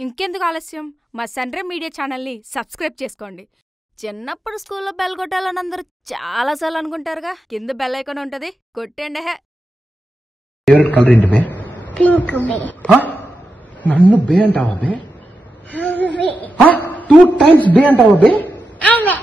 ఇంకెందుకు ఆలస్యం? మా సన్రే మీడియా ఛానల్ని సబ్స్క్రైబ్ చేసుకోండి. చిన్నప్పుడు స్కూల్లో బెల్ కొట్టాలని అందరూ చాలాసార్లు అనుకుంటారుగా. కింద బెల్ ఐకాన్ ఉంటుంది. కొట్టండి హే. ఫేవరెట్ కలర్ ఏంటి బే? పింక్ బే. హ? నన్ను బే అంటావా బే? టూ టైమ్స్ బే అంటావా బే? అవును.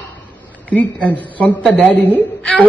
క్రీట్ అండ్ సొంత డాడీని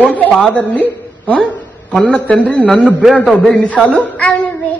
ఓన్ ఫాదర్ని హ? కన్న తండ్రిని నన్ను బే అంటావు బే ఇన్నిసార్లు? అవును బే.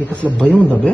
నీకు అసలు భయం ఉందా బే?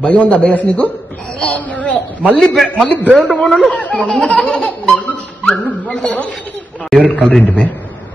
భయం ఉందా బే అసలు నీకు? మళ్ళీ మళ్ళీ బే నన్ను ఫేవరెట్ కలర్ ఏంటి బే?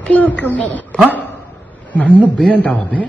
పింక్ బే. హ? నన్ను బే అంటావా బే?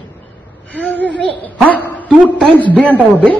టూ టైమ్స్ బే అంటావా బే?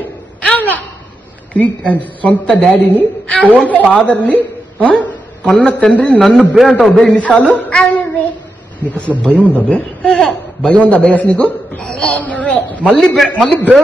క్రీట్ అండ్ సొంత డాడీని ఓన్ ఫాదర్ని? కన్న తండ్రిని నన్ను బే అంటావు బే ఇన్నిసార్లు? నీకు అసలు భయం ఉందా బే? భయం ఉందా బే అసలు నీకు? మళ్ళీ మళ్ళీ బే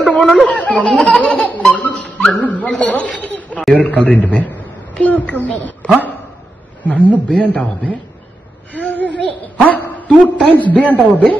ఫేవరెట్ కలర్ ఏంటి బే? పింక్ బే? నన్ను బే అంటావా బే? టూ టైమ్స్ బే అంటావా బే?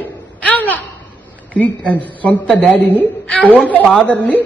క్రీట్ అండ్ సొంత డాడీని ఓన్ ఫాదర్ని?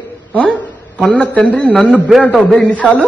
కన్న తండ్రిని నన్ను బే అంటావు బే? ఇన్నిసార్లు?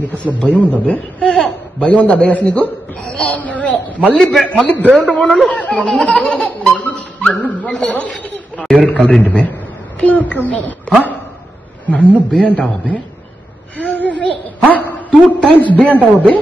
నీకు అసలు భయం ఉందా బే? భయం ఉందా? బే అసలు నీకు? మళ్ళీ మళ్ళీ నన్ను ఫేవరెట్ కలర్ ఏంటి బే? పింక్ బే. హ? నన్ను బే అంటావా బే? టూ టైమ్స్ బే అంటావా బే?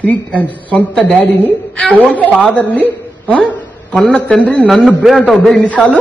క్రీట్ అండ్ సొంత డాడీని ఓన్ ఫాదర్ని? కన్న తండ్రిని నన్ను బే అంటావు బే? ఇన్నిసార్లు?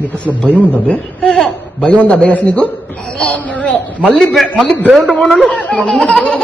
నీకు అసలు భయం ఉందా బే? భయం ఉందా బే? అసలు నీకు? మళ్ళీ మళ్ళీ బే అంటావు